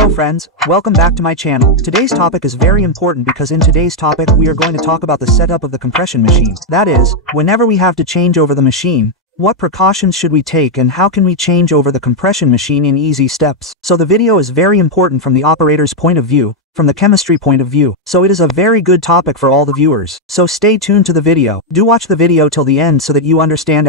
Hello friends, welcome back to my channel. Today's topic is very important because in today's topic we are going to talk about the setup of the compression machine. That is, whenever we have to change over the machine, what precautions should we take and how can we change over the compression machine in easy steps? So the video is very important from the operator's point of view, from the chemistry point of view, so it is a very good topic for all the viewers. So stay tuned to the video. Do watch the video till the end so that you understand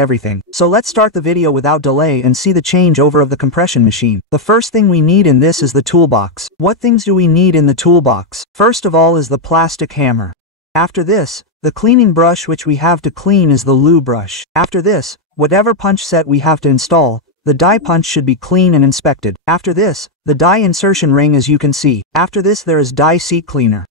everything. So let's start the video without delay and see the changeover of the compression machine. The first thing we need in this is the toolbox. What things do we need in the toolbox? First of all is the plastic hammer. After this, the cleaning brush which we have to clean is the lube brush. After this, whatever punch set we have to install, the die punch should be clean and inspected. After this, the die insertion ring as you can see. After this there is die seat cleaner.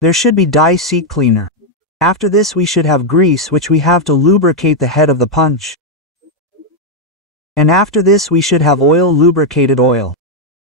There should be die seat cleaner. After this we should have grease which we have to lubricate the head of the punch. And after this we should have oil lubricated oil.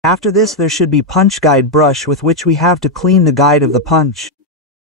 After this there should be punch guide brush with which we have to clean the guide of the punch.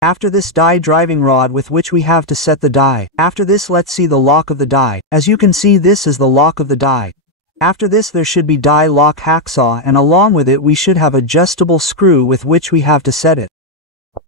After this die driving rod with which we have to set the die. After this let's see the lock of the die. As you can see this is the lock of the die. After this there should be die lock hacksaw and along with it we should have adjustable screw with which we have to set it.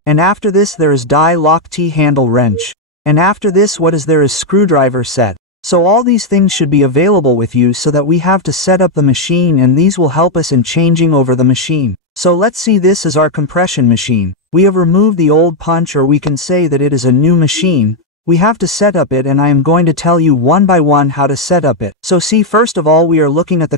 And after this there is die lock T-handle wrench. And after this what is there is screwdriver set. So all these things should be available with you so that we have to set up the machine and these will help us in changing over the machine. So let's see this as our compression machine. We have removed the old punch or we can say that it is a new machine, we have to set up it and I am going to tell you one by one how to set up it. So see first of all we are looking at the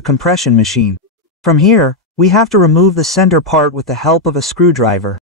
compression machine. From here, we have to remove the center part with the help of a screwdriver.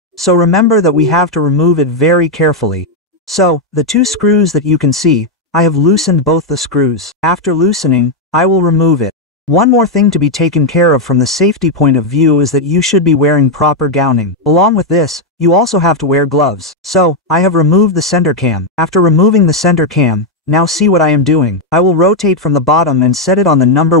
So remember that we have to remove it very carefully. So, the two screws that you can see, I have loosened both the screws. After loosening, I will remove it. One more thing to be taken care of from the safety point of view is that you should be wearing proper gowning. Along with this, you also have to wear gloves. So, I have removed the center cam. After removing the center cam, now see what I am doing. I will rotate from the bottom and set it on the number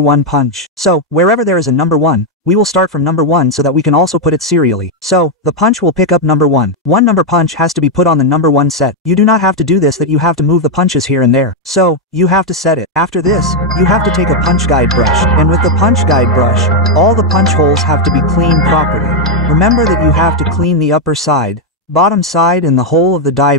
1 punch. So, wherever there is a number 1, we will start from number 1 so that we can also put it serially. So, the punch will pick up number 1. One number punch has to be put on the number 1 set. You do not have to do this that you have to move the punches here and there. So, you have to set it. After this, you have to take a punch guide brush. And with the punch guide brush, all the punch holes have to be cleaned properly. Remember that you have to clean the upper side, bottom side and the hole of the die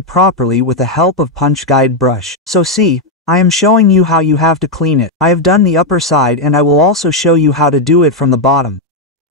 properly with the help of punch guide brush. So see, I am showing you how you have to clean it. I have done the upper side and I will also show you how to do it from the bottom.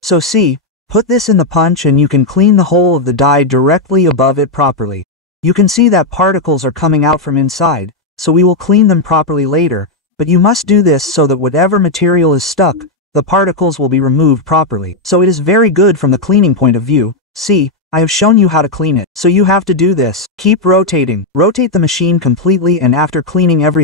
So see, put this in the punch and you can clean the hole of the die directly above it properly. You can see that particles are coming out from inside, so we will clean them properly later, but you must do this so that whatever material is stuck, the particles will be removed properly. So it is very good from the cleaning point of view. See, I have shown you how to clean it, so you have to do this. Keep rotating. Rotate the machine completely and after cleaning every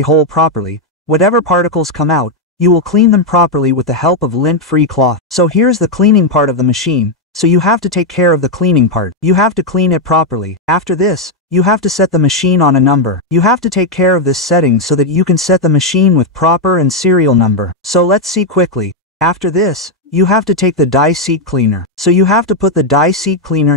hole properly, whatever particles come out, you will clean them properly with the help of lint-free cloth. So here's the cleaning part of the machine, so you have to take care of the cleaning part. You have to clean it properly. After this, you have to set the machine on a number. You have to take care of this setting so that you can set the machine with proper and serial number. So let's see quickly. After this, you have to take the die seat cleaner. So you have to put the die seat cleaner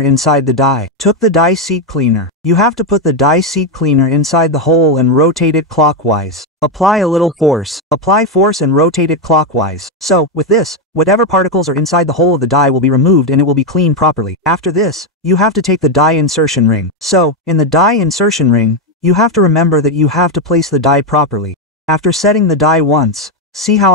inside the die. Took the die seat cleaner. You have to put the die seat cleaner inside the hole and rotate it clockwise. Apply a little force. Apply force and rotate it clockwise. So, with this, whatever particles are inside the hole of the die will be removed and it will be cleaned properly. After this, you have to take the die insertion ring. So, in the die insertion ring, you have to remember that you have to place the die properly. After setting the die once, See how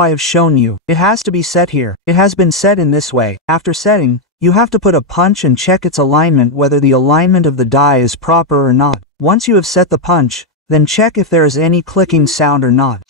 I have shown you. It has to be set here. It has been set in this way. After setting, you have to put a punch and check its alignment whether the alignment of the die is proper or not. Once you have set the punch, then check if there is any clicking sound or not.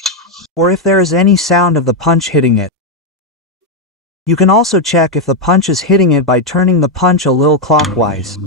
Or if there is any sound of the punch hitting it. You can also check if the punch is hitting it by turning the punch a little clockwise.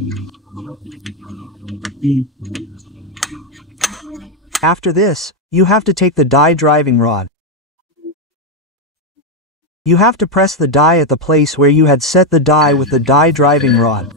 After this, you have to take the die driving rod, you have to press the die at the place where you had set the die with the die driving rod.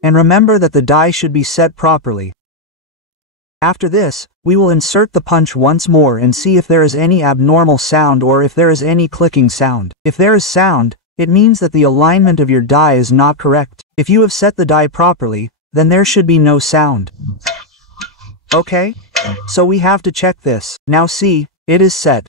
And remember that the die should be set properly. After this, we will insert the punch once more and see if there is any abnormal sound or if there is any clicking sound. If there is sound, it means that the alignment of your die is not correct. If you have set the die properly, then there should be no sound. Okay, So we have to check this. Now see, it is set.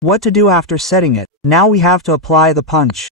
What to do after setting it? Now we have to apply the punch.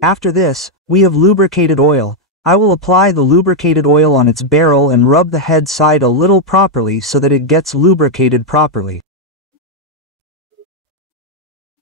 After this, we have lubricated oil. I will apply the lubricated oil on its barrel and rub the head side a little properly so that it gets lubricated properly.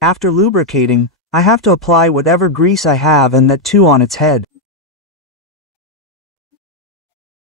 After lubricating, I have to apply whatever grease I have and that too on its head.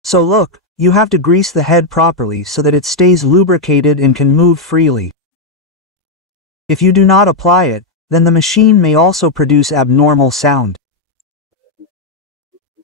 So look, you have to grease the head properly so that it stays lubricated and can move freely. If you do not apply it, then the machine may also produce abnormal sound.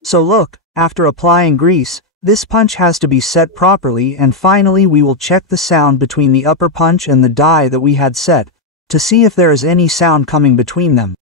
So look, after applying grease, this punch has to be set properly and finally we will check the sound between the upper punch and the die that we had set, to see if there is any sound coming between them.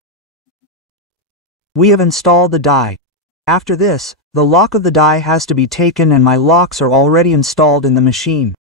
We have installed the die. After this, the lock of the die has to be taken and my locks are already installed in the machine.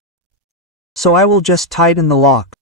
So I will just tighten the lock.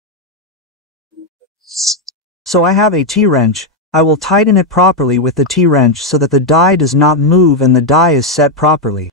So I have a T-wrench, I will tighten it properly with the T-wrench so that the die does not move and the die is set properly.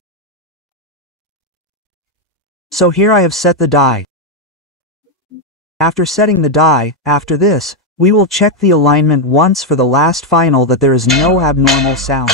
So here I have set the die. After setting the die, after this, we will check the alignment once for the last final that there is no abnormal sound.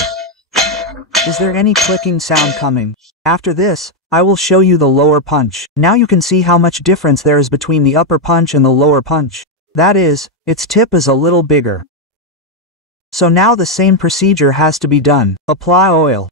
Is there any clicking sound coming? After this, I will show you the lower punch. Now you can see how much difference there is between the upper punch and the lower punch. That is, its tip is a little bigger. So now the same procedure has to be done. Apply oil.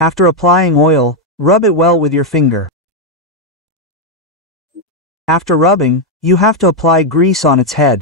After applying oil, rub it well with your finger. After rubbing, you have to apply grease on its head.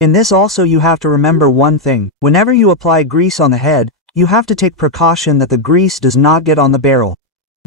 In this also you have to remember one thing. Whenever you apply grease on the head, you have to take precaution that the grease does not get on the barrel.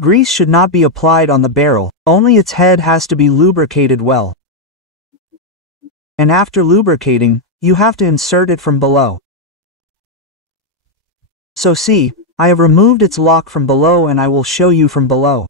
Grease should not be applied on the barrel, only its head has to be lubricated well. And after lubricating, you have to insert it from below. So see, I have removed its lock from below and I will show you from below.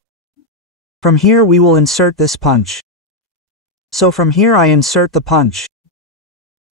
From here we will insert this punch. So from here I insert the punch.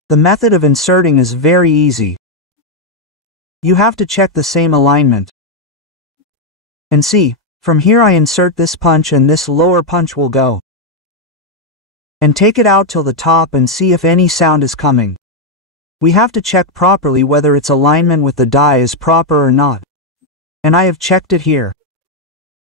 The method of inserting is very easy. You have to check the same alignment. And see, from here I insert this punch and this lower punch will go. And take it out till the top and see if any sound is coming. We have to check properly whether its alignment with the die is proper or not. And I have checked it here.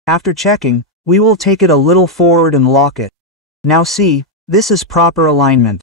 After checking, we will take it a little forward and lock it. Now see, this is proper alignment.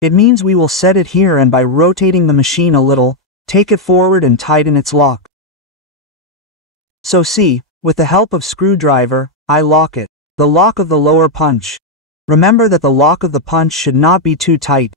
It means we will set it here and by rotating the machine a little, take it forward and tighten its lock. So see, with the help of screwdriver, I lock it. The lock of the lower punch. Remember that the lock of the punch should not be too tight,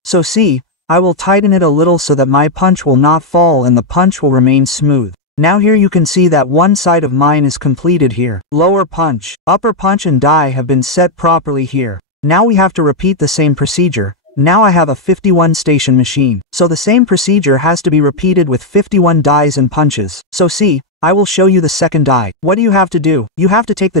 so see, I will tighten it a little so that my punch will not fall and the punch will remain smooth. Now here you can see that one side of mine is completed here. Lower punch, upper punch and die have been set properly here. Now we have to repeat the same procedure. Now I have a 51 station machine. So the same procedure has to be repeated with 51 dies and punches. So see, I will show you the second die. What do you have to do? You have to take the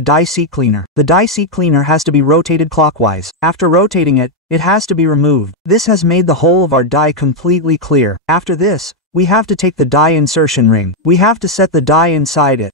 die seat cleaner. The die seat cleaner has to be rotated clockwise. After rotating it, it has to be removed. This has made the hole of our die completely clear. After this, we have to take the die insertion ring. We have to set the die inside it.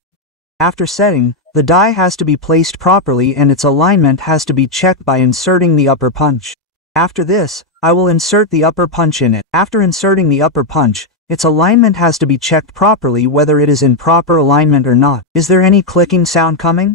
After setting, the die has to be placed properly and its alignment has to be checked by inserting the upper punch. After this, I will insert the upper punch in it. After inserting the upper punch, its alignment has to be checked properly whether it is in proper alignment or not. Is there any clicking sound coming?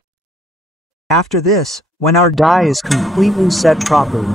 After this, when our die is completely set properly,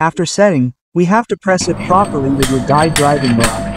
after setting, we have to press it properly with your die driving rod.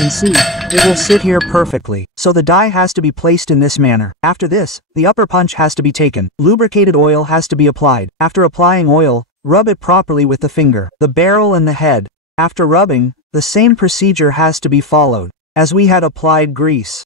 And see, it will sit here perfectly, so the die has to be placed in this manner. After this, the upper punch has to be taken. Lubricated oil has to be applied. After applying oil, rub it properly with the finger, the barrel and the head. After rubbing, the same procedure has to be followed, as we had applied grease.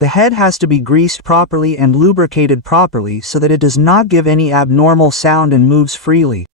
The head has to be greased properly and lubricated properly so that it does not give any abnormal sound and moves freely.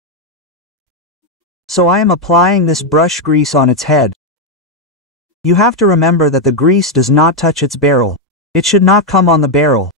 So I am applying this brush grease on its head. You have to remember that the grease does not touch its barrel. It should not come on the barrel.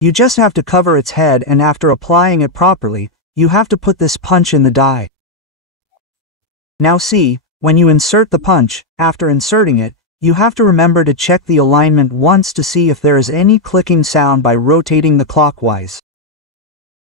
You just have to cover its head and after applying it properly, you have to put this punch in the die. Now see, when you insert the punch, after inserting it, you have to remember to check the alignment once to see if there is any clicking sound by rotating the clockwise.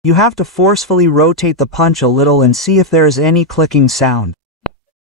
You have to forcefully rotate the punch a little and see if there is any clicking sound.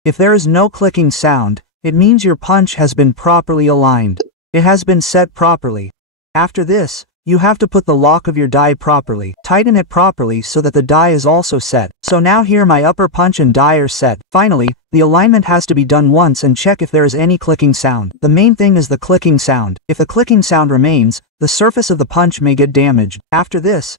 If there is no clicking sound, it means your punch has been properly aligned. It has been set properly. After this, you have to put the lock of your die properly, tighten it properly so that the die is also set. So now here my upper punch and die are set. Finally, the alignment has to be done once and check if there is any clicking sound. The main thing is the clicking sound. If the clicking sound remains, the surface of the punch may get damaged. After this,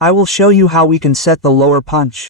I will show you how we can set the lower punch.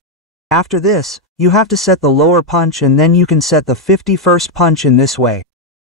After this, you have to set the lower punch and then you can set the 51st punch in this way.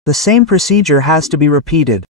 The same procedure has to be repeated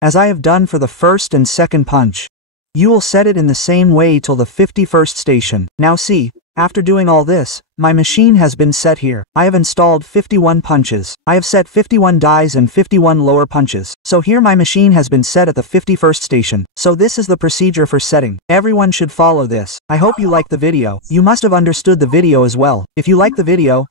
as I have done for the first and second punch. You will set it in the same way till the 51st station. Now see, after doing all this, my machine has been set here. I have installed 51 punches. I have set 51 dies and 51 lower punches. So here my machine has been set at the 51st station. So this is the procedure for setting. Everyone should follow this. I hope you liked the video. You must have understood the video as well. If you like the video,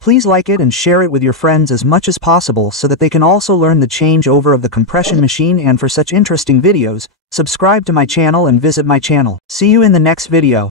Please like it and share it with your friends as much as possible so that they can also learn the changeover of the compression machine and for such interesting videos, subscribe to my channel and visit my channel. See you in the next video.